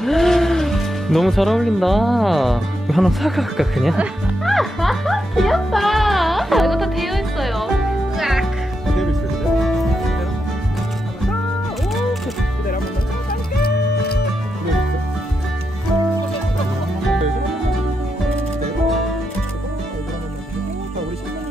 너무 잘 어울린다. 이거 하나 사갈까 그냥? 귀엽다. 이거 다 되어 있어요. 그대로.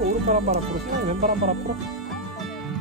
오, 한발 앞으로, 왼발 한발 앞으로.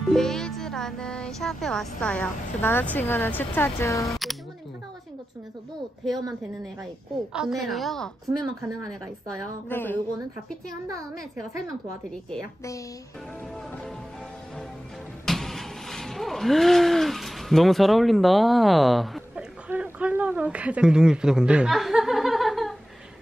베이즈라는 샵에 왔어요. 그 남자친구는 주차 중. 중에서도 대여만 되는 애가 있고 아, 구매랑 그래요? 구매만 가능한 애가 있어요. 그래서 네. 요거는 다 피팅한 다음에 제가 설명 도와드릴게요. 네. 너무 잘 어울린다. 컬, 컬러로 가장. 이거 너무 예쁘다 근데.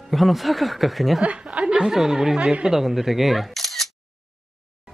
이거 하나 사갈까 그냥? 아니요. 오늘 머리 예쁘다 근데 되게.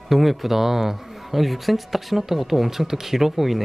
너무 예쁘다. 아니 6cm 딱 신었던 것도 엄청 또 길어 보이네.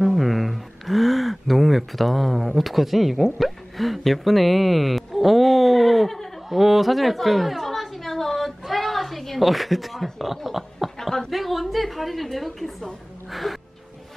음. 너무 예쁘다. 어떡하지 이거? 예쁘네. 오. 오 사진 예쁜. 연출하시면서 촬영하시기엔 어, 어, 그치. 좋아하시고 약간 내가 언제 다리를 내놓겠어?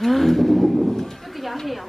이렇게 야해요.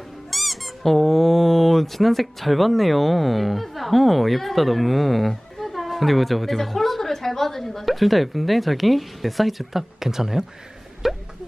오 진한 색 잘 봤네요. 어 예쁘다 너무. 어디 보자 어디 보자. 잘 받으신다. 둘 다 예쁜데 자기 네, 사이즈 딱 괜찮아요?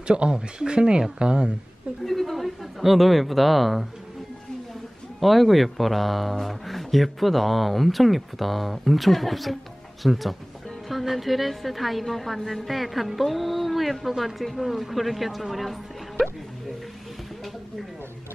좀아 크네 약간. 어 너무 예쁘다. 아이고 예뻐라. 예쁘다. 엄청 예쁘다. 엄청 고급스럽다. 진짜. 저는 드레스 다 입어봤는데 다 너무 예뻐가지고 고르기가 좀 어려웠어요.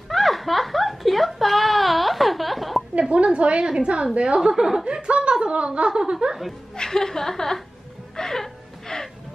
귀엽다. 근데 보는 저희는 괜찮은데요? 처음 봐서 그런가?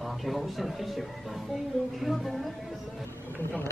아 걔가 훨씬 핏이 예쁘다. 오 걔가 너무 예쁘다. 괜찮아요?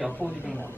야포 옷 입은 거.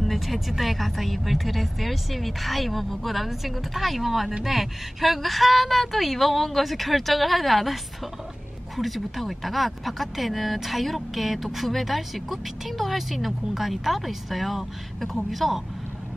오늘 제주도에 가서 입을 드레스 열심히 다 입어보고 남자친구도 다 입어봤는데 결국 하나도 입어본 것을 결정을 하지 않았어. 고르지 못하고 있다가 바깥에는 자유롭게 또 구매도 할 수 있고 피팅도 할 수 있는 공간이 따로 있어요. 거기서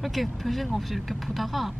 이렇게 별 생각 없이 이렇게 보다가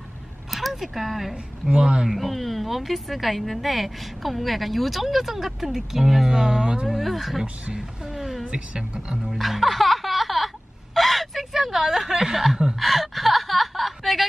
파란 색깔 우아한 거. 음, 원피스가 있는데 그건 뭔가 약간 요정요정 같은 느낌이었어. 어, 맞아 맞아. 역시 음. 섹시한 건 안 어울리네. 섹시한 거 안 어울려.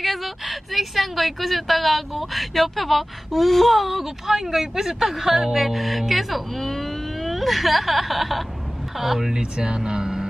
계속 섹시한 거 입고 싶다고 하고 옆에 막 우아하고 파인 거 입고 싶다고 하는데 어, 계속 음 어울리지 않아.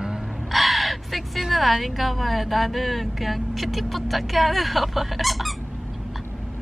섹시는 아닌가 봐요. 나는 그냥 cutie 뽀짝해야 되나 봐요.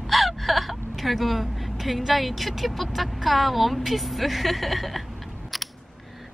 결국 굉장히 cutie 뽀짝한 원피스.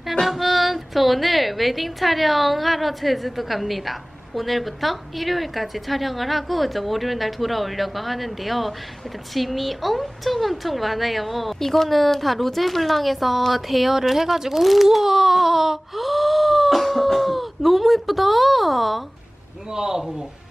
여러분, 저 오늘 웨딩 촬영하러 제주도 갑니다. 오늘부터 일요일까지 촬영을 하고 이제 월요일 날 돌아오려고 하는데요. 일단 짐이 엄청 엄청 많아요. 이거는 다 로제블랑에서 대여를 해가지고 우와 너무 예쁘다. 우와 봐봐.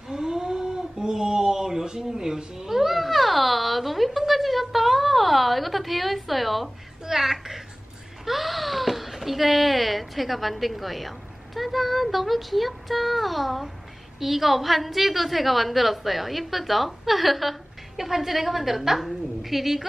우와 여신 있네 여신. 우와 너무 예쁜 거 주셨다. 이거 다 있어요. 으악. 이게 제가 만든 거예요. 짜잔 너무 귀엽죠? 이거 반지도 제가 만들었어요. 예쁘죠? 이 반지 내가 만들었다? 그리고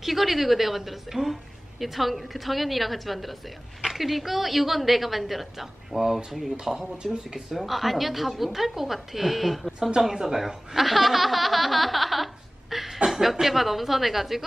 귀걸이도 이거 내가 만들었어요. 이 정, 그 정연이랑 같이 만들었어요. 그리고 이건 내가 만들었죠. wow 자기 이거 다 하고 찍을 수 있겠어요? 아, 아니요 다 못 할 것 같아. 선정해서 가요. 몇 개만 엄선해가지고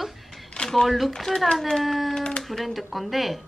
이거 룩즈라는 브랜드 건데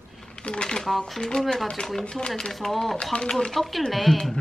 이거 제가 궁금해가지고 인터넷에서 광고를 떴길래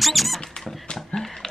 살까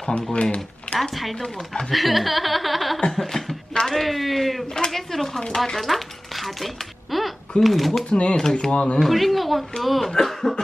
광고에 나 잘 넘어가 나를 타겟으로 광고하잖아? 다 돼. 응 그 요거트네 자기 좋아하는. 그린 거 같죠?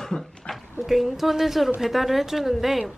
이렇게 인터넷으로 배달을 해주는데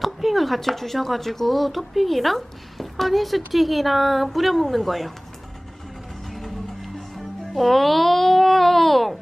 토핑을 같이 주셔가지고 토핑이랑 허니 스틱이랑 뿌려 먹는 거예요. 오!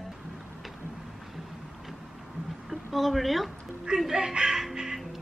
먹어볼래요? 근데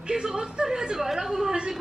계속 헛소리 하지 말라고 하시고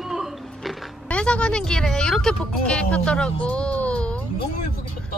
회사 가는 길에 이렇게 벚꽃길이 폈더라고. 너무 예쁘게 폈다.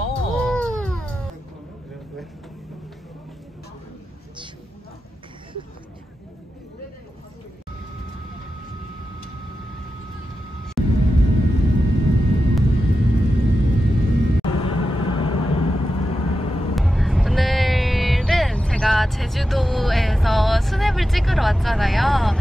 제주도에서 수뇌 스냅을 찍으러 왔잖아요.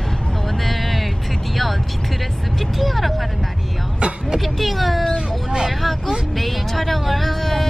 오늘 드디어 비- 드레스 fitting하러 가는 날이에요. fitting은 오늘 하고 내일 촬영을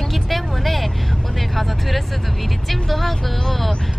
하기 때문에 오늘 가서 드레스도 미리 찜도 하고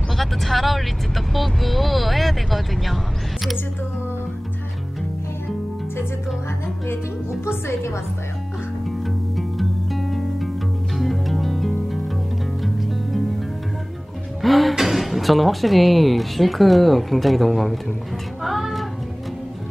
뭐가 또 잘 어울릴지 또 보고 해야 되거든요. 제주도 제주도 하는 웨딩, 오퍼스 웨딩 왔어요. 저는 확실히 실크 굉장히 너무 마음에 드는 것 같아요. 아,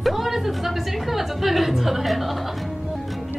서울에서도 자꾸 실크만 좋다 그랬잖아요.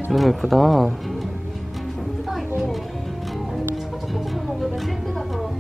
너무 예쁘다. 예쁘다 이거. 초코초코초코 먹으면 실크가 더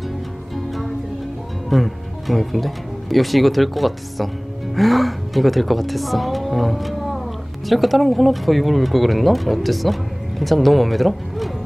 마음에 드는 응, 너무 예쁜데? 역시 이거 될 것 같았어. 이거 될 것 같았어. 어. 어. 실크 다른 거 하나도 더 입을 걸 그랬나? 어땠어? 괜찮아? 너무 마음에 들어?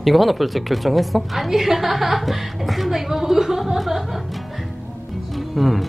이거 하나 벌써 결정했어? 아니야. 지금 더 입어보고. 응.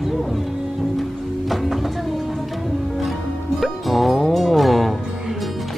오.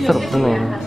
살 없잖아.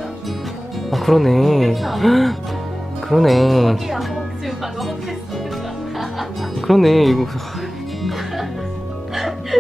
아 그러네. 그러네. 그러네 이거.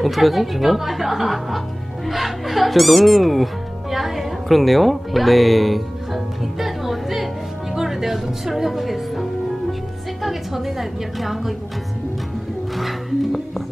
어떡하지 저거? 저 너무? 그렇네요. 네. 이때는 언제 이거를 내가 노출을 해보겠어. 시가기 전에나 이렇게 안거 입어보지.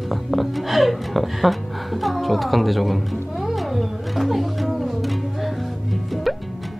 저 어떡한데 저건. 음, 예쁘다 이거.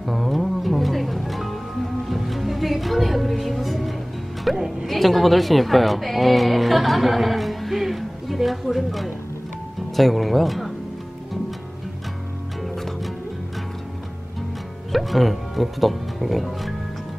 아. 예쁘다 이거. 되게 편해요 그리고 입었을 때. 네. 친구보다 훨씬 예뻐요. 네. 어. 이게 내가 고른 거예요. 자기 고른 거야? 예쁘다. 응, 예쁘다. 이거.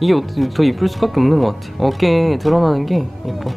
이게 더 이쁠 수밖에 없는 것 같아. 어깨에 드러나는 게 예뻐.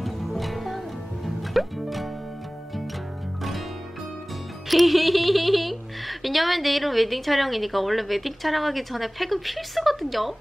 왜냐면 내일은 웨딩 촬영이니까 원래 웨딩 촬영하기 전에 팩은 필수거든요.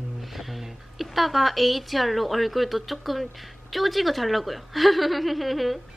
음, 그러네. 이따가 HR로 얼굴도 조금 조지고 자려고요.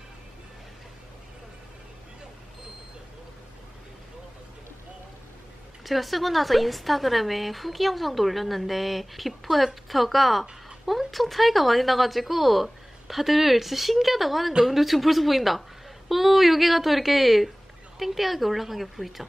제가 쓰고 나서 인스타그램에 후기 영상도 올렸는데 비포 애프터가 엄청 차이가 많이 나가지고 다들 진짜 신기하다고 하는 거예요. 근데 지금 벌써 보인다. 오 여기가 더 이렇게 땡땡하게 올라간 게 보이죠?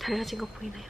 달라진 거 보이나요?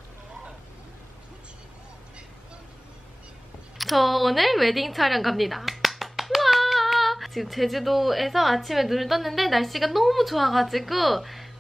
저 오늘 웨딩 촬영 갑니다. 우와! 지금 제주도에서 아침에 눈을 떴는데 날씨가 너무 좋아가지고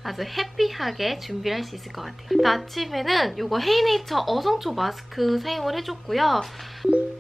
아주 해피하게 준비를 할 수 있을 것 같아요. 아침에는 이거 헤이네이처 어성초 마스크 사용을 해줬고요.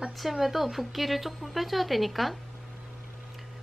아침에도 붓기를 조금 빼줘야 되니까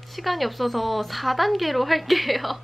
시간이 없어서 4단계로 할게요.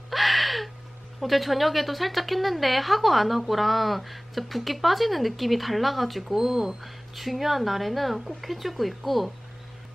어제 저녁에도 살짝 했는데 하고 안 하고랑 붓기 빠지는 느낌이 달라가지고 중요한 날에는 꼭 해주고 있고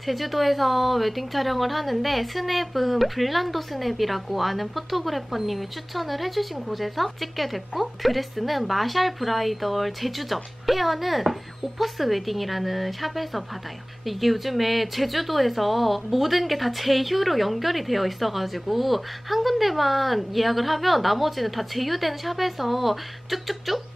제주도에서 웨딩 촬영을 하는데 스냅은 블란도 스냅이라고 아는 photographer님이 추천을 해주신 곳에서 찍게 됐고 드레스는 마샬 브라이덜 제주점 헤어는 오퍼스 웨딩이라는 샵에서 받아요 이게 요즘에 제주도에서 모든 게 다 제휴로 연결이 되어 있어가지고 한 군데만 예약을 하면 나머지는 다 제휴된 샵에서 쭉쭉쭉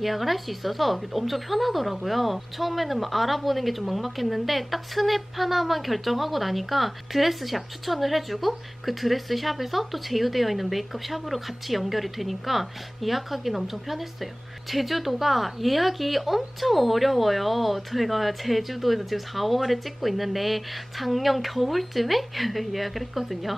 예약을 할 수 있어서 엄청 편하더라고요. 처음에는 막 알아보는 게 좀 막막했는데 딱 스냅 하나만 결정하고 나니까 드레스샵 추천을 해주고 그 드레스샵에서 또 제휴되어 있는 메이크업 샵으로 같이 연결이 되니까 예약하기는 엄청 편했어요. 제주도가 예약이 엄청 어려워요. 저희가 제주도에서 지금 4월에 찍고 있는데 작년 겨울쯤에 예약을 했거든요.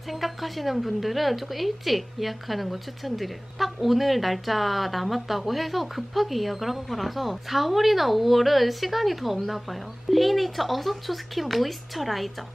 생각하시는 분들은 조금 일찍 예약하는 거 추천드려요. 딱 오늘 날짜 남았다고 해서 급하게 예약을 한 거라서 4월이나 5월은 시간이 더 없나 봐요. 헤이네이처 어성초 skin moisturizer.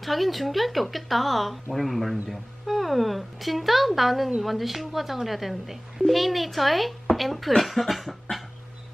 자기는 준비할 게 없겠다. 머리만 말린대요. 음, 진짜? 나는 완전 신부화장을 해야 되는데. 헤이네이처의 앰플.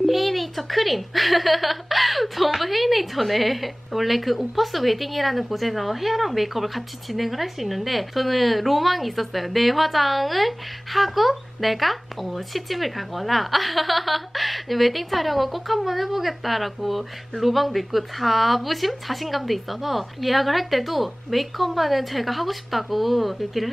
헤이네이처 크림. 전부 헤이네이처네. 원래 그 오퍼스 웨딩이라는 곳에서 헤어랑 메이크업을 같이 진행을 할 수 있는데 저는 로망이 있었어요. 내 화장을 하고 내가 어, 시집을 가거나 웨딩 촬영을 꼭 한번 해보겠다라고 로망도 있고 자부심? 자신감도 있어서 예약을 할 때도 메이크업만은 제가 하고 싶다고 얘기를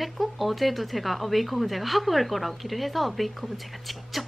했고 어제도 제가 어, 메이크업은 제가 하고 갈 거라고 얘기를 해서 메이크업은 제가 직접.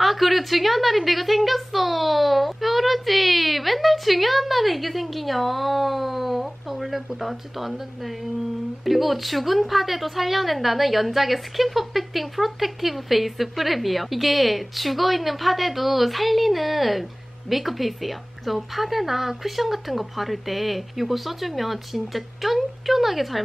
아 그리고 중요한 날인데 이거 생겼어. 왜 그러지? 맨날 중요한 날에 이게 생기냐. 나 원래 뭐 나지도 않는데. 그리고 죽은 파데도 살려낸다는 연작의 skin perfecting protective base prep이에요. 이게 죽어있는 파데도 살리는 메이크업 베이스예요. 그래서 파데나 쿠션 같은 거 바를 때 이거 써주면 진짜 쫀쫀하게 잘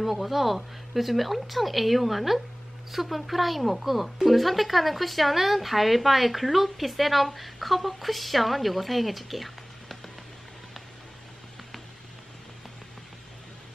먹어서 요즘에 엄청 애용하는 수분 프라이머고 오늘 선택하는 쿠션은 달바의 글로피 세럼 커버 쿠션 이거 사용해줄게요.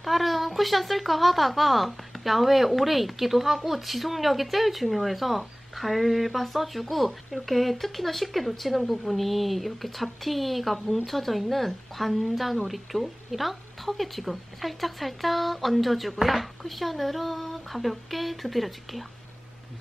다른 쿠션 쓸까 하다가 야외에 오래 있기도 하고 지속력이 제일 중요해서 달바 써주고 이렇게 특히나 쉽게 놓치는 부분이 이렇게 잡티가 뭉쳐져 있는 관자놀이 쪽이랑 턱에 지금 살짝살짝 얹어주고요. 쿠션으로 가볍게 두드려줄게요.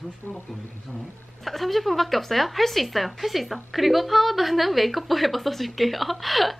30분밖에 없는데 괜찮아요? 30분밖에 없어요? 할 수 있어요. 할 수 있어. 그리고 파우더는 메이크업 포에버 써줄게요.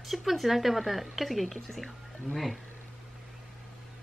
10분 지날 때마다 계속 얘기해주세요. 네.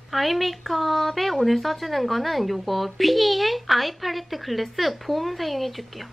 아이 메이크업에 오늘 써주는 거는 요거 퓌의 아이 팔레트 글래스 봄 사용해줄게요.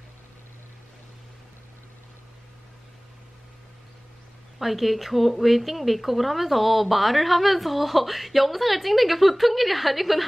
아 이게 겨, 웨딩 메이크업을 하면서 말을 하면서 영상을 찍는 게 보통 일이 아니구나.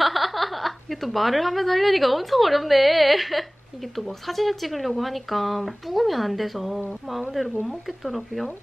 이게 또 말을 하면서 하려니까 엄청 어렵네. 이게 또 막 사진을 찍으려고 하니까 뿌으면 안 돼서 마음대로 못 먹겠더라고요.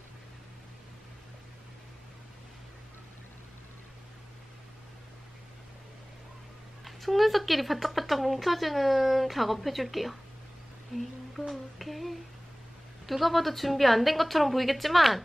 속눈썹끼리 바짝바짝 뭉쳐주는 작업 해줄게요. 행복해. 누가 봐도 준비 안 된 것처럼 보이겠지만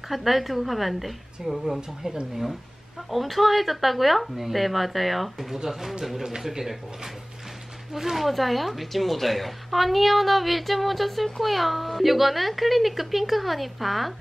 가, 날 두고 가면 안 돼. 지금 얼굴이 엄청 하얘졌네요. 엄청 하얘졌다고요? 네. 맞아요. 모자 샀는데 모자 못 쓰게 될 것 같아요. 무슨 모자야? 밀짚 모자예요. 아니야 나 밀짚 모자 쓸 거야. 이거는 클리니크 핑크 허니팝.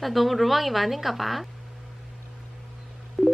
나 너무 로망이 많은가 봐.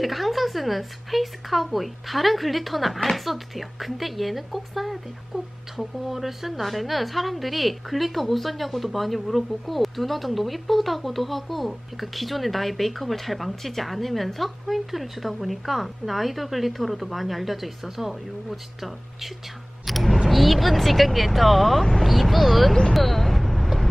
제가 항상 쓰는 스페이스 카우보이. 다른 glitter는 안 써도 돼요. 근데 얘는 꼭 써야 돼요. 꼭 저거를 쓴 날에는 사람들이 glitter 뭐 썼냐고도 많이 물어보고 눈화장 너무 이쁘다고도 하고 그러니까 기존의 나의 메이크업을 잘 망치지 않으면서 포인트를 주다 보니까 아이돌 glitter로도 많이 알려져 있어서 이거 진짜 추천. 2분 지금 예정. 2분.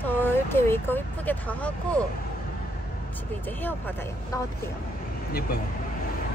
저 이렇게 메이크업 이쁘게 다 하고 집에 이제 헤어 받아요. 나 어때요? 예뻐요.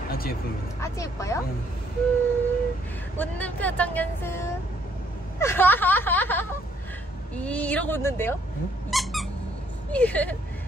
아주 예쁩니다. 아주 예뻐요? 응. 음, 웃는 표정 연습. 이 이러고 웃는데요? 이.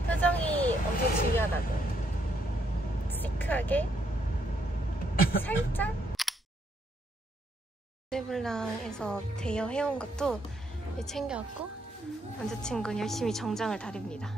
표정이 엄청 중요하다고. 시크하게 살짝. 세블랑에서 대여 해온 것도 챙겨왔고 남자친구는 열심히 정장을 다립니다.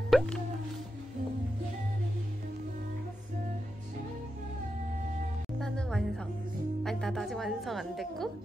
나는 완성. 아니 나도 아직 완성 안 됐고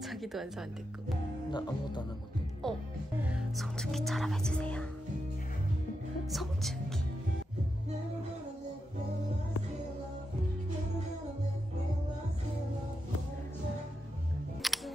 자기도 완성 안 됐고. 나 아무것도 안 한 건데. 어. 송중기처럼 해주세요. 송중기.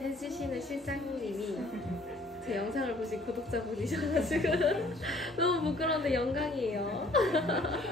해주시는 실장님이 제 영상을 보신 구독자분이셔가지고 너무 부끄러운데 영광이에요.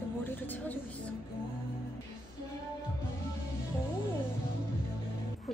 내 머리를 채워주고 있어.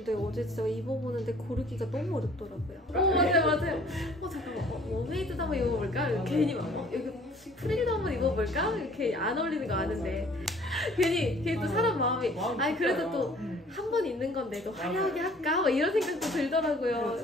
근데 어제 진짜 입어보는데 고르기가 너무 어렵더라고요. 어 맞아요 맞아요. 어 잠깐만 어, 워메이드도 한번 입어볼까? 괜히 막 어, 여기 프릴도 한번 입어볼까? 이렇게 안 어울리는 거 아는데 괜히 괜히 또 사람 마음이 아니 그래도 또 한번 입는 건 내가 화려하게 할까? 막 이런 생각도 들더라고요.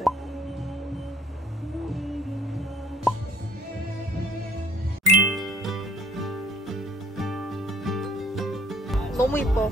너무 이뻐.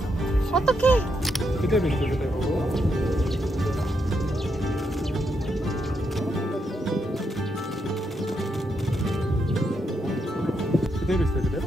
어떡해? 그대로 있어 그대로. 그대로 있어 그대로.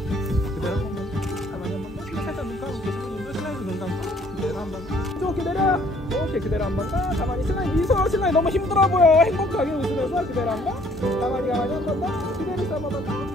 그대로 한 번만. 가만히 한 번만. 살짝 눈 감고 계속 눈 슬라이드 눈 감고. 그대로 한 번. 쭉 기다려. 오케이 그대로 한번 더. 가만히 슬라이 미소 슬라이 너무 힘들어 보여. 행복하게 웃으면서 그대로 한 번. 가만히 가만히 한번 더. 그대로 있어 한번 더.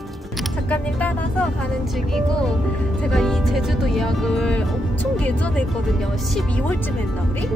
작가님 따라서 가는 중이고 제가 이 제주도 예약을 엄청 예전에 했거든요. 12월쯤 했나 우리?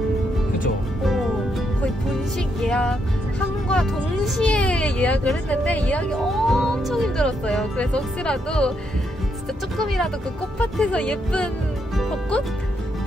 그죠? 어, 거의 본식 예약한 거랑 동시에 예약을 했는데 예약이 엄청 힘들었어요. 그래서 혹시라도 진짜 조금이라도 그 꽃밭에서 예쁜 벚꽃?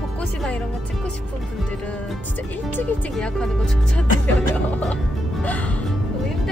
불꽃이나 이런 거 찍고 싶은 분들은 진짜 일찍 일찍 예약하는 거 추천드려요.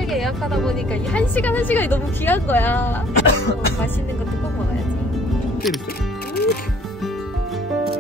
힘들게 예약하다 보니까 이한 시간 한 시간이 너무 귀한 거야. 어, 맛있는 것도 꼭 먹어야지.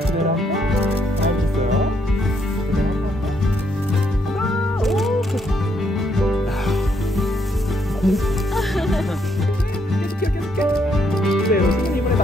그대로 한번 알겠어요. 그대로 한번 하나, 오케이. 계속해 계속해. 그대로 지금 이번에?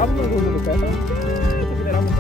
그대로 한번 더.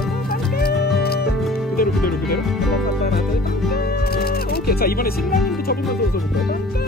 그대로 그대로 그대로. 한번 갔다 하나 둘. 오케이. 자 이번에 신랑님도 접으면서 웃어볼까요?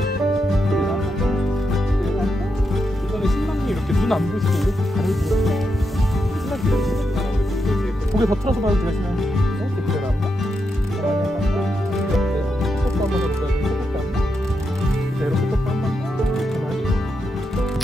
신랑님 이렇게 눈안 보시고 이렇게. 고개 더 틀어서 봐도 되시면 이렇게 그대로 한번 포토 한번 해볼까요? 포토 한번 그대로 포토 한번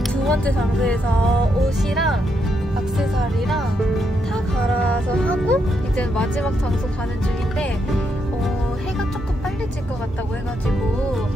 두 번째 장소에서 옷이랑 액세서리랑 다 갈아서 하고 이제 마지막 장소 가는 중인데 어, 해가 조금 빨리 질 것 같다고 해가지고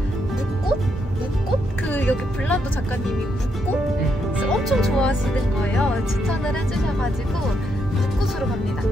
묵꽃? 묵꽃? 그 여기 블란도 작가님이 묵꽃? 엄청 좋아하시는 거예요. 추천을 해주셔가지고 묵꽃으로 갑니다.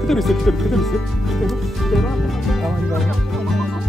그대로 있어요 그대로 그대로 있어요 그대로 그대로 한번 가만히 가만히